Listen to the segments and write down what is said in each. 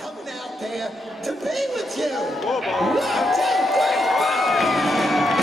coming out there to be with you. One, two, three, four.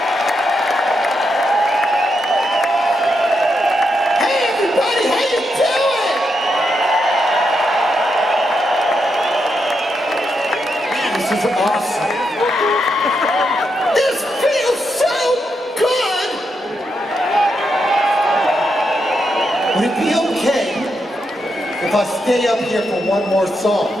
If I stay up here for one more song.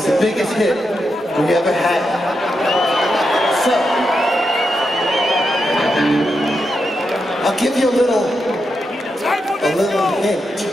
Is the biggest hit we ever had. So, I'll give you a little, a little hint.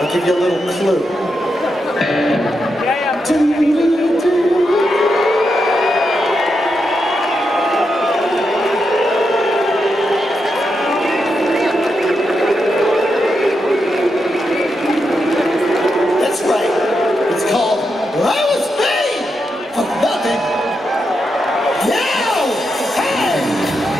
I'll give you a little clue.